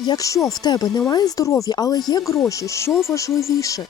Якщо в тебе немає здоров'я, але є гроші, що важливіше?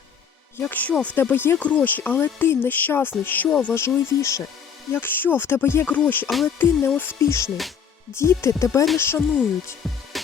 Якщо в тебе є гроші, але ти нещасний, що важливіше? Якщо в тебе є гроші, але ти неуспішний, діти тебе не шанують.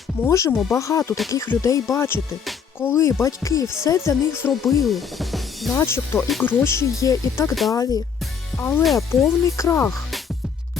Можемо багато таких людей бачити, коли батьки все для них зробили, начебто і гроші є, і так далі. Але повний крах.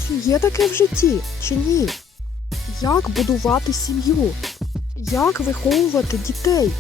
Чи є таке в житті, чи ні? Як будувати сім'ю? Як виховувати дітей?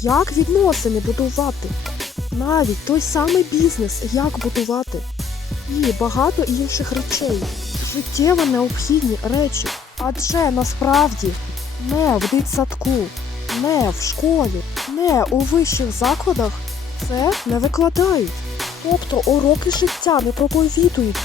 Як відносини будувати? Навіть той самий бізнес, як будувати? І багато інших речей. Життєво необхідні речі. Адже насправді не в дитсадку, не в школі, не у вищих закладах це не викладають. Тобто уроки життя не проповідують.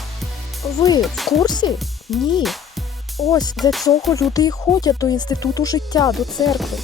Ви в курсі? Ні. Ось для цього люди і ходять до інституту життя, до церкви,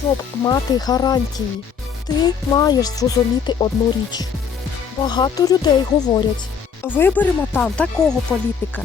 щоб мати гарантії. Ти маєш зрозуміти одну річ. Багато людей говорять: виберемо там такого політика,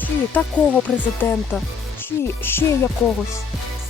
чи такого президента, чи ще якогось.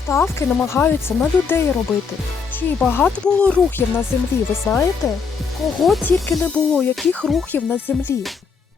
Ставки намагаються на людей робити. Чи багато було рухів на землі, ви знаєте? Кого тільки не було, яких рухів на землі?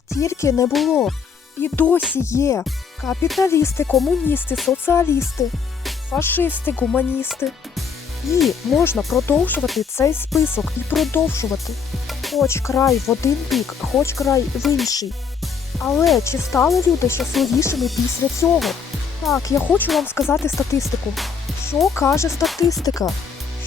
Тільки не було. І досі є капіталісти, комуністи, соціалісти, фашисти, гуманісти. І можна продовжувати цей список і продовжувати. Хоч край в один бік, хоч край в інший. Але чи стали люди щасливішими після цього? Так, я хочу вам сказати статистику. Що каже статистика?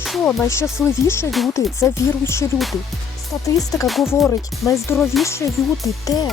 Що найщасливіші люди це віруючі люди. Статистика говорить, найздоровіші люди де?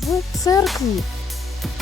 В церкві.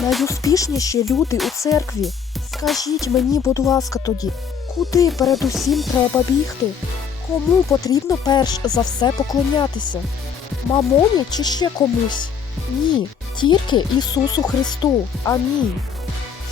Найуспішніші люди у церкві. Скажіть мені, будь ласка, тоді, куди передусім треба бігти? Кому потрібно перш за все поклонятися? Мамоні чи ще комусь? Ні, тільки Ісусу Христу. Амінь.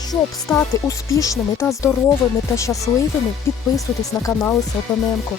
Щоб стати успішними та здоровими та щасливими, підписуйтесь на канали Селпаненко.